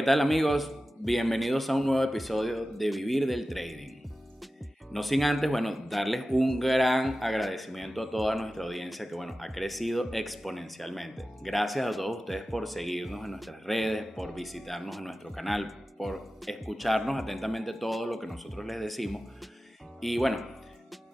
¿qué tal amigos? Bienvenidos a un nuevo episodio de Vivir del Trading. No sin antes, bueno, darles un gran agradecimiento a toda nuestra audiencia que, bueno, ha crecido exponencialmente. Gracias a todos ustedes por seguirnos en nuestras redes, por visitarnos en nuestro canal, por escucharnos atentamente todo lo que nosotros les decimos. Y bueno,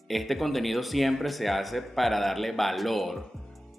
este contenido siempre se hace para darle valor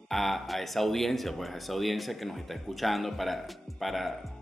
a, esa audiencia, pues a esa audiencia que nos está escuchando, para, para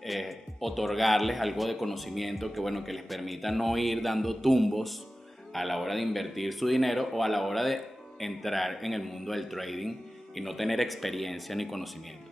eh, otorgarles algo de conocimiento que, bueno, que les permita no ir dando tumbos a la hora de invertir su dinero o a la hora de entrar en el mundo del trading y no tener experiencia ni conocimiento.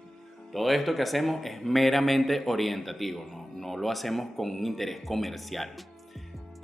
Todo esto que hacemos es meramente orientativo, no, no lo hacemos con un interés comercial.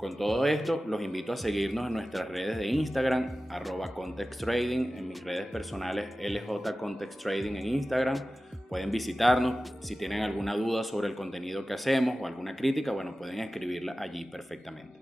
Con todo esto, los invito a seguirnos en nuestras redes de Instagram, arroba en mis redes personales LJ en Instagram. Pueden visitarnos. Si tienen alguna duda sobre el contenido que hacemos o alguna crítica, bueno, pueden escribirla allí perfectamente.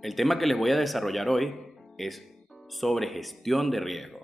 El tema que les voy a desarrollar hoy es sobre gestión de riesgo.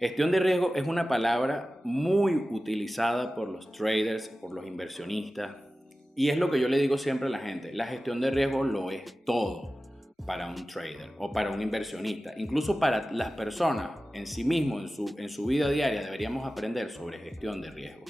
Gestión de riesgo es una palabra muy utilizada por los traders, por los inversionistas, y es lo que yo le digo siempre a la gente, la gestión de riesgo lo es todo para un trader o para un inversionista. Incluso para las personas en sí mismos, en su, en su vida diaria, deberíamos aprender sobre gestión de riesgo.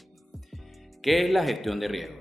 ¿Qué es la gestión de riesgo?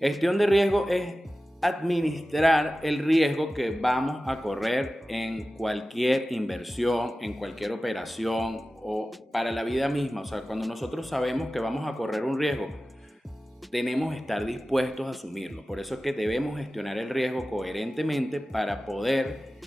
Gestión de riesgo es administrar el riesgo que vamos a correr en cualquier inversión, en cualquier operación o para la vida misma. O sea, cuando nosotros sabemos que vamos a correr un riesgo, tenemos que estar dispuestos a asumirlo. Por eso es que debemos gestionar el riesgo coherentemente para poder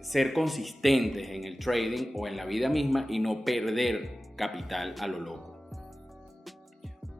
ser consistentes en el trading o en la vida misma y no perder capital a lo loco.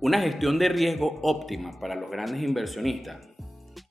Una gestión de riesgo óptima para los grandes inversionistas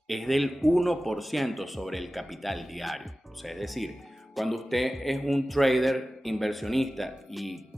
es del 1% sobre el capital diario. O sea, es decir, cuando usted es un trader inversionista y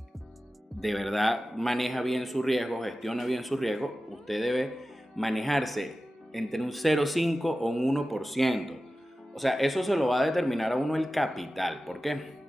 de verdad maneja bien su riesgo, gestiona bien su riesgo, usted debe manejarse entre un 0,5 o un 1%. O sea, eso se lo va a determinar a uno el capital. ¿Por qué?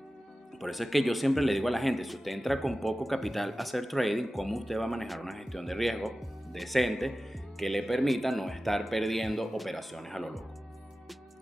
Por eso es que yo siempre le digo a la gente, si usted entra con poco capital a hacer trading, ¿cómo usted va a manejar una gestión de riesgo decente que le permita no estar perdiendo operaciones a lo loco?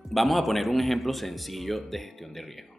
Vamos a poner un ejemplo sencillo de gestión de riesgo.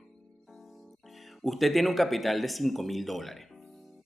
Usted tiene un capital de 5 mil dólares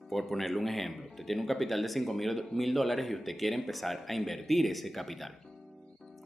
por ponerle un ejemplo, usted tiene un capital de 5 mil dólares y usted quiere empezar a invertir ese capital.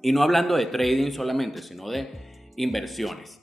Y no hablando de trading solamente, sino de inversiones.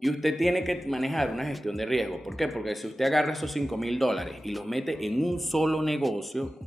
Y usted tiene que manejar una gestión de riesgo. ¿Por qué? Porque si usted agarra esos 5 mil dólares y los mete en un solo negocio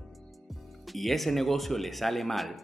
y ese negocio le sale mal,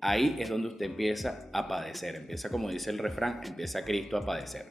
ahí es donde usted empieza a padecer. Empieza, como dice el refrán, empieza Cristo a padecer.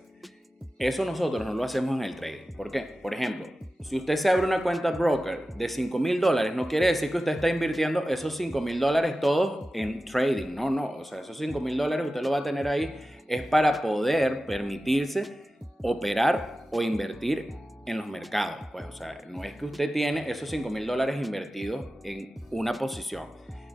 Eso nosotros no lo hacemos en el trading. ¿Por qué? Por ejemplo, si usted se abre una cuenta broker de 5 mil dólares, no quiere decir que usted está invirtiendo esos 5 mil dólares todos en trading. No, no. O sea, esos 5 mil dólares usted lo va a tener ahí es para poder permitirse operar o invertir en los mercados. Pues, o sea, no es que usted tiene esos 5 mil dólares invertidos en una posición.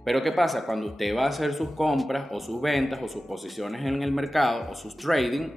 Pero ¿qué pasa? Cuando usted va a hacer sus compras o sus ventas o sus posiciones en el mercado o sus trading,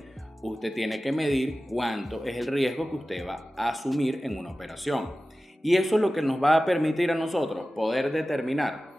usted tiene que medir cuánto es el riesgo que usted va a asumir en una operación. Y eso es lo que nos va a permitir a nosotros poder determinar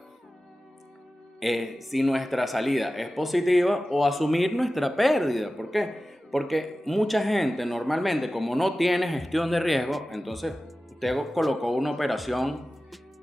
eh, si nuestra salida es positiva o asumir nuestra pérdida. ¿Por qué? Porque mucha gente normalmente, como no tiene gestión de riesgo, entonces usted colocó una operación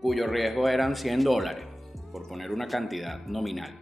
cuyo riesgo eran 100 dólares, por poner una cantidad nominal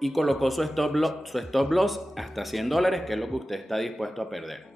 y colocó su stop, loss, su stop loss hasta 100 dólares, que es lo que usted está dispuesto a perder.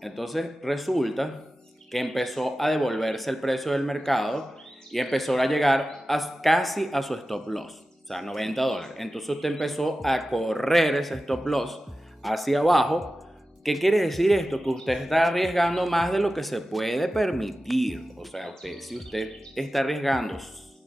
Entonces resulta que empezó a devolverse el precio del mercado y empezó a llegar a, casi a su stop loss, o sea, 90 dólares. Entonces usted empezó a correr ese stop loss hacia abajo. ¿Qué quiere decir esto? Que usted está arriesgando más de lo que se puede permitir. O sea, si usted está arriesgando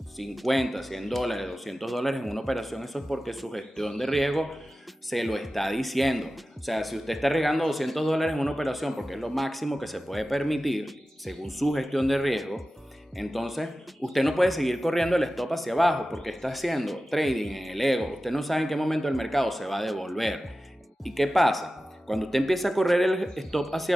50, 100 dólares, 200 dólares en una operación, eso es porque su gestión de riesgo se lo está diciendo. O sea, si usted está arriesgando 200 dólares en una operación porque es lo máximo que se puede permitir según su gestión de riesgo, entonces usted no puede seguir corriendo el stop hacia abajo porque está haciendo trading en el ego. Usted no sabe en qué momento el mercado se va a devolver. ¿Y qué pasa? Cuando usted empieza a correr el stop hacia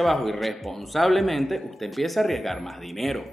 abajo irresponsablemente, usted empieza a arriesgar más dinero.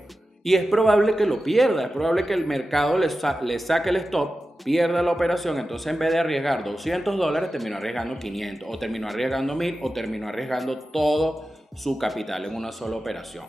Y es probable que lo pierda, es probable que el mercado le, saque el stop, pierda la operación, entonces en vez de arriesgar 200 dólares, terminó arriesgando 500, o terminó arriesgando 1000, o terminó arriesgando todo su capital en una sola operación.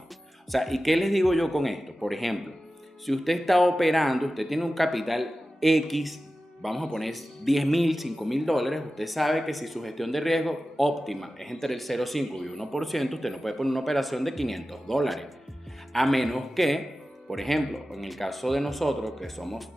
O sea, ¿y qué les digo yo con esto? Por ejemplo, si usted está operando, usted tiene un capital X, vamos a poner 10 mil, 5 mil dólares, usted sabe que si su gestión de riesgo óptima es entre el 0,5 y 1%, usted no puede poner una operación de 500 dólares. A menos que, por ejemplo, en el caso de nosotros que somos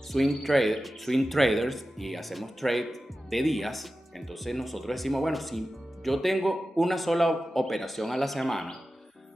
swing, traders y hacemos trade de días, entonces nosotros decimos, bueno, si yo tengo una sola operación a la semana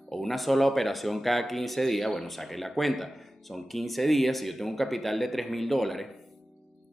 o una sola operación cada 15 días, bueno, saque la cuenta. Son 15 días, si yo tengo un capital de 3 mil dólares,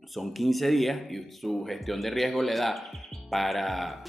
son 15 días y su gestión de riesgo le da para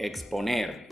exponer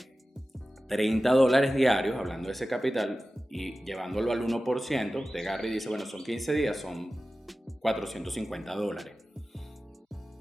30 dólares diarios, hablando de ese capital, y llevándolo al 1%, usted agarra y dice, bueno, son 15 días, son 450 dólares.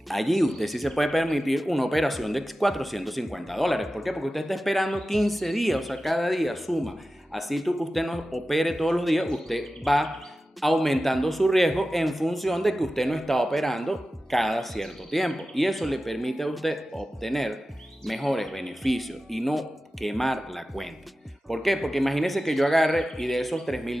Allí usted sí se puede permitir una operación de 450 dólares. ¿Por qué? Porque usted está esperando 15 días, o sea, cada día suma. Así tú, usted no opere todos los días, usted va aumentando su riesgo en función de que usted no está operando cada cierto tiempo. Y eso le permite a usted obtener mejores beneficios y no quemar la cuenta. ¿Por qué? Porque imagínese que yo agarre y de esos 3 mil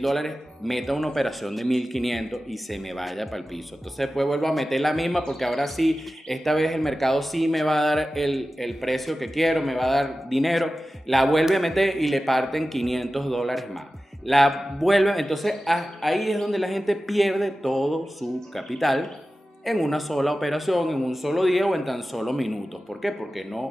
dólares meta una operación de 1500 y se me vaya para el piso. Entonces después vuelvo a meter la misma porque ahora sí, esta vez el mercado sí me va a dar el, el precio que quiero, me va a dar dinero. La vuelve a meter y le parten 500 dólares más. La vuelve, entonces ahí es donde la gente pierde todo su capital en una sola operación, en un solo día o en tan solo minutos. ¿Por qué? Porque no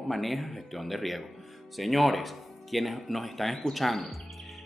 maneja gestión de riesgo. Señores, quienes nos están escuchando,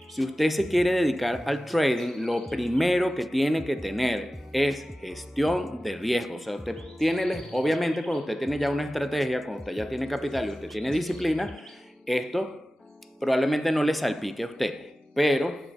si usted se quiere dedicar al trading, lo primero que tiene que tener es gestión de riesgo. O sea, usted tiene, obviamente cuando usted tiene ya una estrategia, cuando usted ya tiene capital y usted tiene disciplina, esto probablemente no le salpique a usted. Pero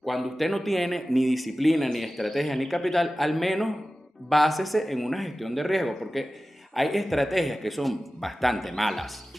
cuando usted no tiene ni disciplina, ni estrategia, ni capital, al menos básese en una gestión de riesgo, porque hay estrategias que son bastante malas,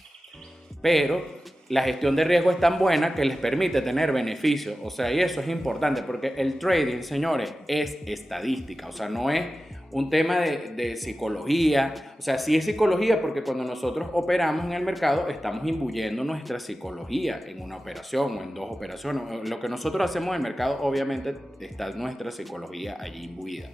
pero la gestión de riesgo es tan buena que les permite tener beneficios. O sea, y eso es importante porque el trading, señores, es estadística. O sea, no es un tema de, psicología. O sea, sí es psicología porque cuando nosotros operamos en el mercado estamos imbuyendo nuestra psicología en una operación o en dos operaciones. Lo que nosotros hacemos en el mercado, obviamente, está nuestra psicología allí imbuida.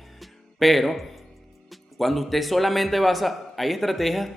Pero cuando usted solamente basa, hay estrategias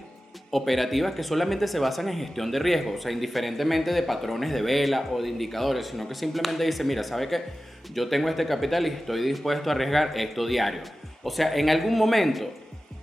operativas que solamente se basan en gestión de riesgo, o sea, indiferentemente de patrones de vela o de indicadores, sino que simplemente dice, mira, ¿sabe qué? Yo tengo este capital y estoy dispuesto a arriesgar esto diario. O sea, en algún momento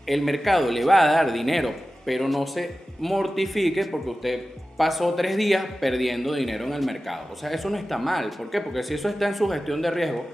el mercado le va a dar dinero, pero no se mortifique porque usted pasó tres días perdiendo dinero en el mercado. O sea, eso no está mal. ¿Por qué? Porque si eso está en su gestión de riesgo,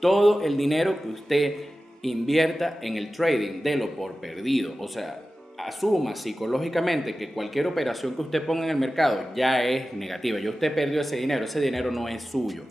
todo el dinero que usted invierta en el trading, délo por perdido. O sea, asuma psicológicamente que cualquier operación que usted ponga en el mercado ya es negativa, ya usted perdió ese dinero, ese dinero no es suyo.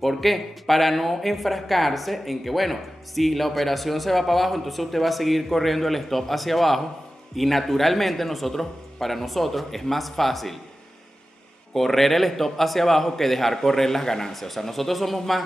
¿Por qué? Para no enfrascarse en que, bueno, si la operación se va para abajo, entonces usted va a seguir corriendo el stop hacia abajo y naturalmente nosotros, para nosotros es más fácil correr el stop hacia abajo que dejar correr las ganancias. O sea, nosotros somos más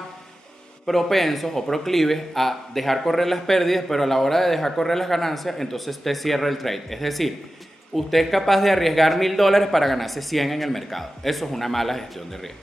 propensos o proclives a dejar correr las pérdidas, pero a la hora de dejar correr las ganancias, entonces usted cierra el trade. Es decir, usted es capaz de arriesgar mil dólares para ganarse 100 en el mercado. Eso es una mala gestión de riesgo.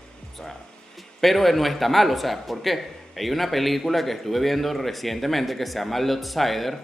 pero no está mal, o sea, ¿por qué? Hay una película que estuve viendo recientemente que se llama L'Outsider,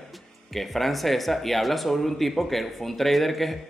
que es francesa, y habla sobre un tipo que fue un trader que,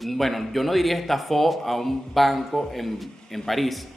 bueno, yo no diría estafó a un banco en, en París,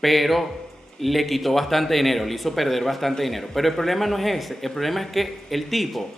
pero le quitó bastante dinero, le hizo perder bastante dinero. Pero el problema no es ese, el problema es que el tipo,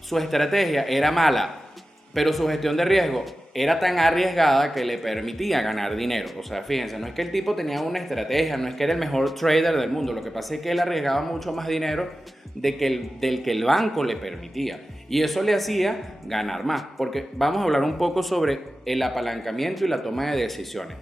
su estrategia era mala, pero su gestión de riesgo era tan arriesgada que le permitía ganar dinero. O sea, fíjense, no es que el tipo tenía una estrategia, no es que era el mejor trader del mundo, lo que pasa es que él arriesgaba mucho más dinero de que el, del que el banco le permitía. Y eso le hacía ganar más, porque vamos a hablar un poco sobre el apalancamiento y la toma de decisiones.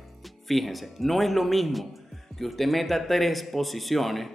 Fíjense, no es lo mismo que usted meta tres posiciones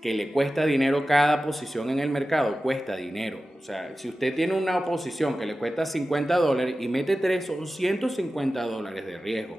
que le cuesta dinero cada posición en el mercado, cuesta dinero. O sea, si usted tiene una posición que le cuesta 50 dólares y mete tres, son 150 dólares de riesgo,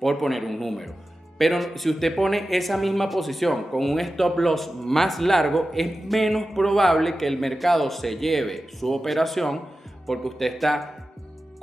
por poner un número. Pero si usted pone esa misma posición con un stop loss más largo, es menos probable que el mercado se lleve su operación porque usted está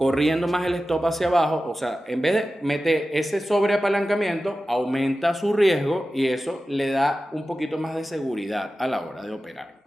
corriendo más el stop hacia abajo. O sea, en vez de meter ese sobreapalancamiento, aumenta su riesgo y eso le da un poquito más de seguridad a la hora de operar.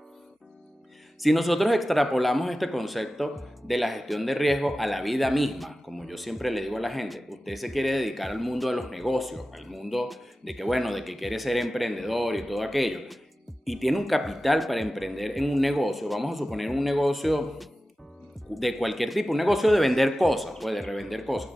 Si nosotros extrapolamos este concepto de la gestión de riesgo a la vida misma, como yo siempre le digo a la gente, usted se quiere dedicar al mundo de los negocios, al mundo de que, bueno, de que quiere ser emprendedor y todo aquello, y tiene un capital para emprender en un negocio, vamos a suponer un negocio de cualquier tipo, un negocio de vender cosas, puede revender cosas.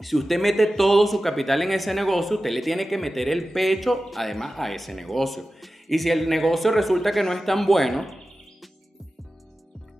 Si usted mete todo su capital en ese negocio, usted le tiene que meter el pecho además a ese negocio. Y si el negocio resulta que no es tan bueno,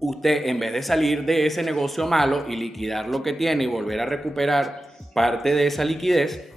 usted en vez de salir de ese negocio malo y liquidar lo que tiene y volver a recuperar parte de esa liquidez,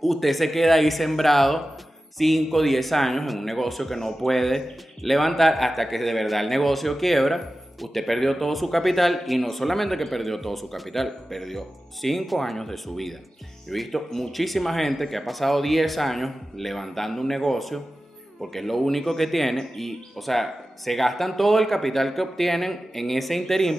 usted se queda ahí sembrado 5 o 10 años en un negocio que no puede levantar hasta que de verdad el negocio quiebra. Usted perdió todo su capital y no solamente que perdió todo su capital, perdió 5 años de su vida. Yo he visto muchísima gente que ha pasado 10 años levantando un negocio porque es lo único que tiene y, o sea, se gastan todo el capital que obtienen en ese interín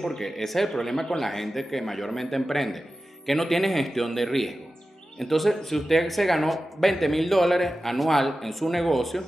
porque ese es el problema con la gente que mayormente emprende, que no tiene gestión de riesgo. Entonces, si usted se ganó 20 mil dólares anual en su negocio,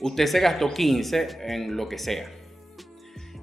usted se gastó 15 en lo que sea.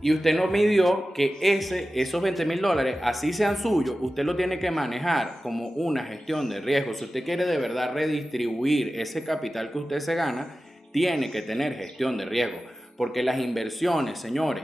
Y usted no midió que ese, esos 20 mil dólares, así sean suyos, usted lo tiene que manejar como una gestión de riesgo. Si usted quiere de verdad redistribuir ese capital que usted se gana, tiene que tener gestión de riesgo, porque las inversiones, señores,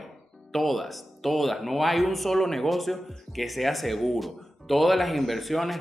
todas, todas, no hay un solo negocio que sea seguro. Todas las inversiones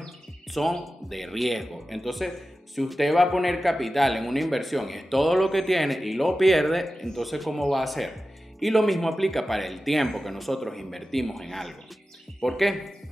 son de riesgo. Entonces, si usted va a poner capital en una inversión y es todo lo que tiene y lo pierde, entonces ¿cómo va a hacer? Y lo mismo aplica para el tiempo que nosotros invertimos en algo. ¿Por qué?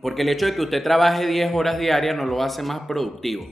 Porque el hecho de que usted trabaje 10 horas diarias no lo hace más productivo.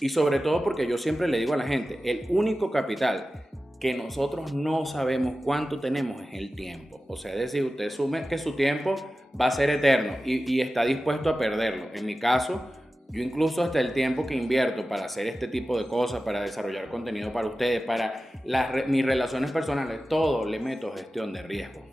Y sobre todo porque yo siempre le digo a la gente, el único capital que nosotros no sabemos cuánto tenemos es el tiempo. O sea, es decir, usted asume que su tiempo va a ser eterno y, está dispuesto a perderlo. En mi caso, yo incluso hasta el tiempo que invierto para hacer este tipo de cosas, para desarrollar contenido para ustedes, para las, mis relaciones personales, todo le meto gestión de riesgo.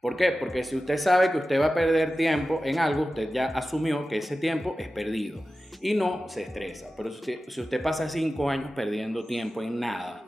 ¿Por qué? Porque si usted sabe que usted va a perder tiempo en algo, usted ya asumió que ese tiempo es perdido y no se estresa. Pero si usted, pasa cinco años perdiendo tiempo en nada,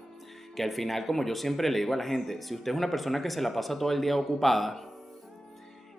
que al final, como yo siempre le digo a la gente, si usted es una persona que se la pasa todo el día ocupada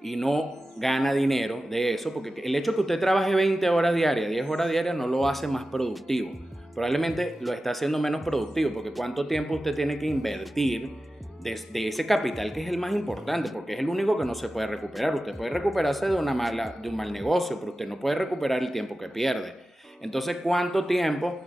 y no gana dinero de eso, porque el hecho de que usted trabaje 20 horas diarias, 10 horas diarias, no lo hace más productivo. Probablemente lo está haciendo menos productivo, porque cuánto tiempo usted tiene que invertir de, ese capital que es el más importante, porque es el único que no se puede recuperar. Usted puede recuperarse de, una mala, de un mal negocio, pero usted no puede recuperar el tiempo que pierde. Entonces, ¿cuánto tiempo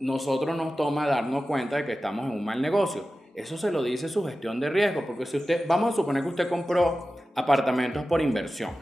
nosotros nos toma darnos cuenta de que estamos en un mal negocio? Eso se lo dice su gestión de riesgo, porque si usted, vamos a suponer que usted compró apartamentos por inversión.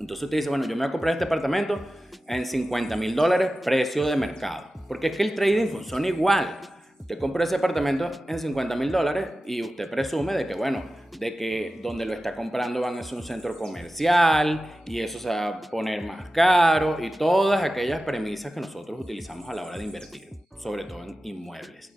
Entonces usted dice, bueno, yo me voy a comprar este apartamento en 50 mil dólares, precio de mercado. Porque es que el trading funciona igual. Usted compra ese apartamento en 50 mil dólares y usted presume de que, bueno, de que donde lo está comprando van a ser un centro comercial y eso se va a poner más caro y todas aquellas premisas que nosotros utilizamos a la hora de invertir, sobre todo en inmuebles.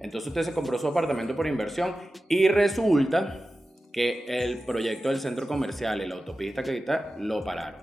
Entonces usted se compró su apartamento por inversión y resulta que el proyecto del centro comercial y la autopista que está lo pararon.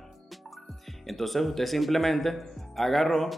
Entonces usted simplemente agarró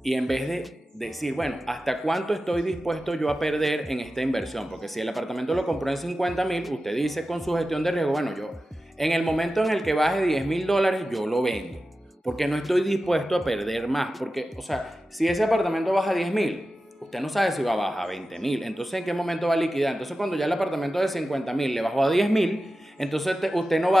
y en vez de decir, bueno, ¿hasta cuánto estoy dispuesto yo a perder en esta inversión? Porque si el apartamento lo compró en 50 mil, usted dice con su gestión de riesgo, bueno, yo en el momento en el que baje 10 mil dólares, yo lo vendo. Porque no estoy dispuesto a perder más. Porque, o sea, si ese apartamento baja 10 mil, usted no sabe si va a bajar a 20 mil. Entonces, ¿en qué momento va a liquidar? Entonces, cuando ya el apartamento de 50 mil le bajó a 10 mil, entonces usted no va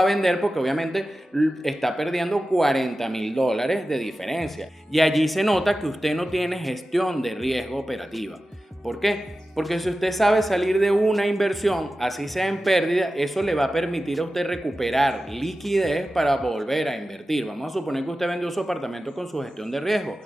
a vender porque obviamente está perdiendo 40 mil dólares de diferencia. Y allí se nota que usted no tiene gestión de riesgo operativa. ¿Por qué? Porque si usted sabe salir de una inversión, así sea en pérdida, eso le va a permitir a usted recuperar liquidez para volver a invertir. Vamos a suponer que usted vendió su apartamento con su gestión de riesgo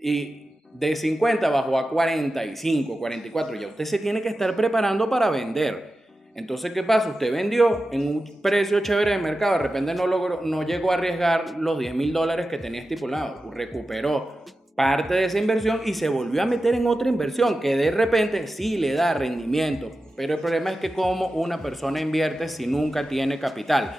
y de 50 bajó a 45, 44. Ya usted se tiene que estar preparando para vender. Entonces, ¿qué pasa? Usted vendió en un precio chévere de mercado, de repente no, logró, no llegó a arriesgar los 10 mil dólares que tenía estipulado, recuperó parte de esa inversión y se volvió a meter en otra inversión que de repente sí le da rendimiento. Pero el problema es que como una persona invierte si nunca tiene capital,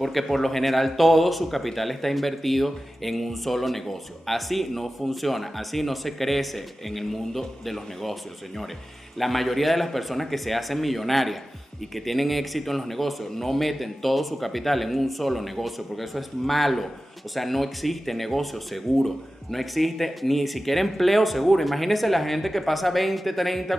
porque por lo general todo su capital está invertido en un solo negocio. Así no funciona, así no se crece en el mundo de los negocios, señores. La mayoría de las personas que se hacen millonarias y que tienen éxito en los negocios no meten todo su capital en un solo negocio, porque eso es malo. O sea, no existe negocio seguro, no existe ni siquiera empleo seguro. Imagínense la gente que pasa 20, 30,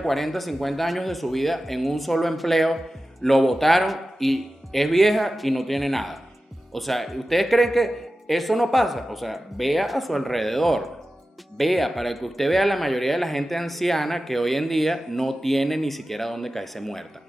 40, 50 años de su vida en un solo empleo, lo votaron y es vieja y no tiene nada. O sea, ¿ustedes creen que eso no pasa? O sea, vea a su alrededor vea, para que usted vea la mayoría de la gente anciana que hoy en día no tiene ni siquiera dónde caerse muerta.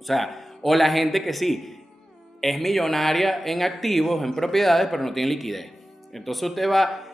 O sea, o la gente que sí, es millonaria en activos, en propiedades, pero no tiene liquidez. Entonces usted va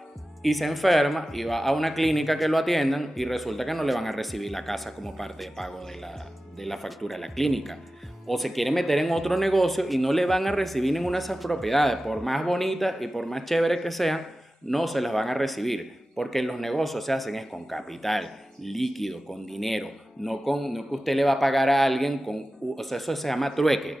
y se enferma y va a una clínica que lo atiendan y resulta que no le van a recibir la casa como parte de pago de la, de la factura de la clínica. O se quiere meter en otro negocio y no le van a recibir ninguna de esas propiedades, por más bonitas y por más chéveres que sean, no se las van a recibir, porque los negocios se hacen es con capital, líquido, con dinero, no con no que usted le va a pagar a alguien con, o sea, eso se llama trueque.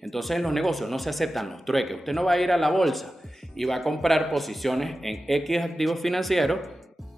Entonces en los negocios no se aceptan los trueques. Usted no va a ir a la bolsa y va a comprar posiciones en X activos financieros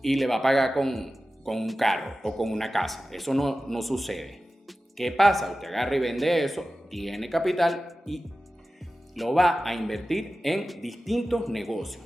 y le va a pagar con, con un carro o con una casa. Eso no, no sucede. ¿Qué pasa? Usted agarra y vende eso, tiene capital y lo va a invertir en distintos negocios.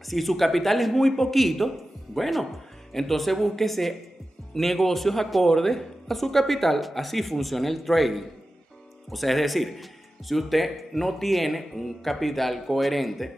Si su capital es muy poquito, bueno, entonces búsquese negocios acordes a su capital. Así funciona el trading. O sea, es decir, si usted no tiene un capital coherente,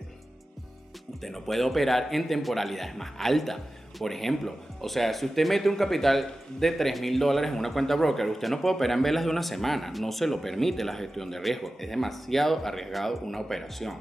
usted no puede operar en temporalidades más altas. Por ejemplo, o sea, si usted mete un capital de 3 mil dólares en una cuenta broker, usted no puede operar en velas de una semana. No se lo permite la gestión de riesgo. Es demasiado arriesgado una operación.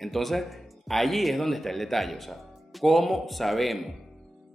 Entonces, Allí es donde está el detalle, o sea, ¿cómo sabemos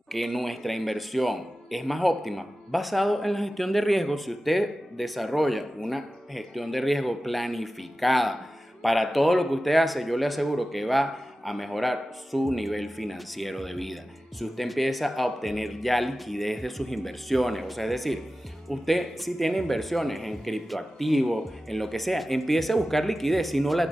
que nuestra inversión es más óptima? Basado en la gestión de riesgo, si usted desarrolla una gestión de riesgo planificada para todo lo que usted hace, yo le aseguro que va a mejorar su nivel financiero de vida. Si usted empieza a obtener ya liquidez de sus inversiones, o sea, es decir, Usted si tiene inversiones en criptoactivos, en lo que sea, empiece a buscar liquidez si no la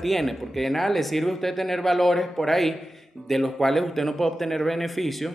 tiene, porque de nada le sirve a usted tener valores por ahí de los cuales usted no puede obtener beneficios.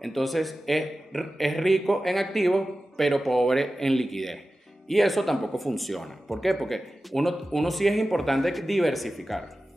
Entonces es, es rico en activos, pero pobre en liquidez. Y eso tampoco funciona. ¿Por qué? Porque uno, uno sí es importante diversificar.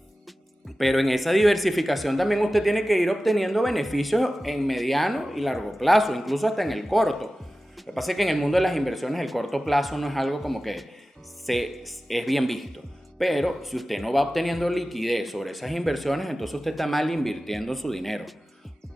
Pero en esa diversificación también usted tiene que ir obteniendo beneficios en mediano y largo plazo, incluso hasta en el corto. Lo que pasa es que en el mundo de las inversiones el corto plazo no es algo como que se, es bien visto. Pero si usted no va obteniendo liquidez sobre esas inversiones, entonces usted está mal invirtiendo su dinero.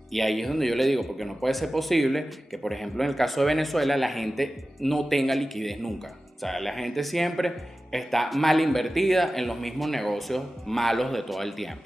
Y ahí es donde yo le digo, porque no puede ser posible que, por ejemplo, en el caso de Venezuela, la gente no tenga liquidez nunca. O sea, la gente siempre está mal invertida en los mismos negocios malos de todo el tiempo.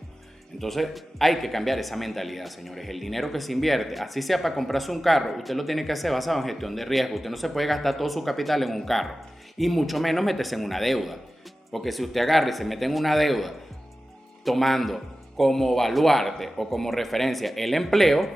Entonces hay que cambiar esa mentalidad, señores. El dinero que se invierte, así sea para comprarse un carro, usted lo tiene que hacer basado en gestión de riesgo. Usted no se puede gastar todo su capital en un carro y mucho menos meterse en una deuda. Porque si usted agarra y se mete en una deuda tomando como baluarte o como referencia el empleo,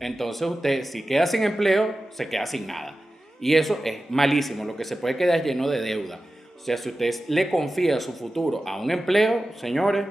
entonces usted si queda sin empleo, se queda sin nada. Y eso es malísimo, lo que se puede quedar lleno de deuda. O sea, si usted le confía su futuro a un empleo, señores,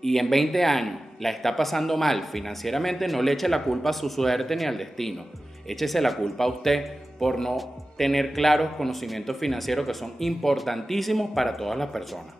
y en 20 años la está pasando mal financieramente, no le eche la culpa a su suerte ni al destino. Échese la culpa a usted por no tener claros conocimientos financieros que son importantísimos para todas las personas.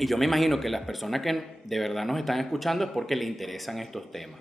Y yo me imagino que las personas que de verdad nos están escuchando es porque le interesan estos temas.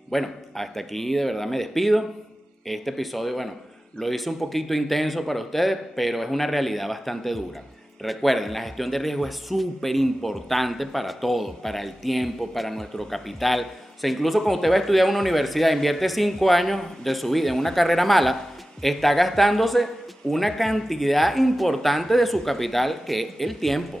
Bueno, hasta aquí de verdad me despido. Este episodio, bueno, lo hice un poquito intenso para ustedes, pero es una realidad bastante dura. Recuerden, la gestión de riesgo es súper importante para todo, para el tiempo, para nuestro capital. O sea, incluso cuando usted va a estudiar en una universidad, invierte cinco años de su vida en una carrera mala, está gastándose una cantidad importante de su capital que es el tiempo,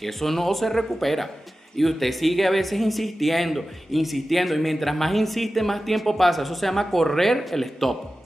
eso no se recupera. Y usted sigue a veces insistiendo, insistiendo, y mientras más insiste, más tiempo pasa. Eso se llama correr el stop.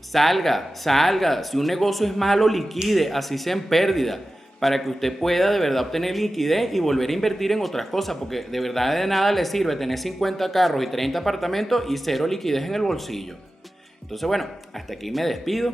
Salga, salga. Si un negocio es malo, liquide, así sea en pérdida, para que usted pueda de verdad obtener liquidez y volver a invertir en otras cosas, porque de verdad de nada le sirve tener 50 carros y 30 apartamentos y cero liquidez en el bolsillo. Entonces, bueno, hasta aquí me despido.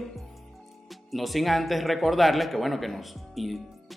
No sin antes recordarles que, bueno, que nos,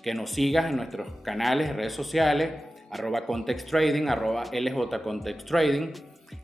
que nos sigas en nuestros canales, redes sociales, arroba Context Trading, arroba LJ Context Trading.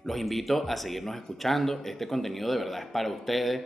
Los invito a seguirnos escuchando. Este contenido de verdad es para ustedes.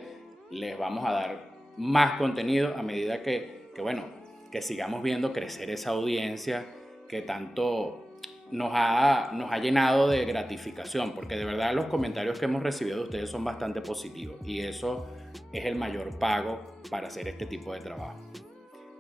Les vamos a dar más contenido a medida que, que bueno, que sigamos viendo crecer esa audiencia que tanto nos ha, nos ha llenado de gratificación, porque de verdad los comentarios que hemos recibido de ustedes son bastante positivos y eso es el mayor pago para hacer este tipo de trabajo.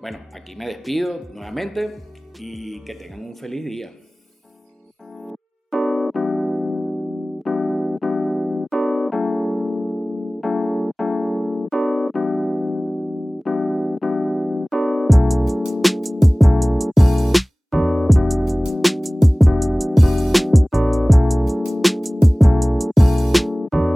Bueno, aquí me despido nuevamente y que tengan un feliz día.